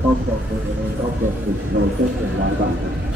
到处都是回头路到处都是路就是玩耍路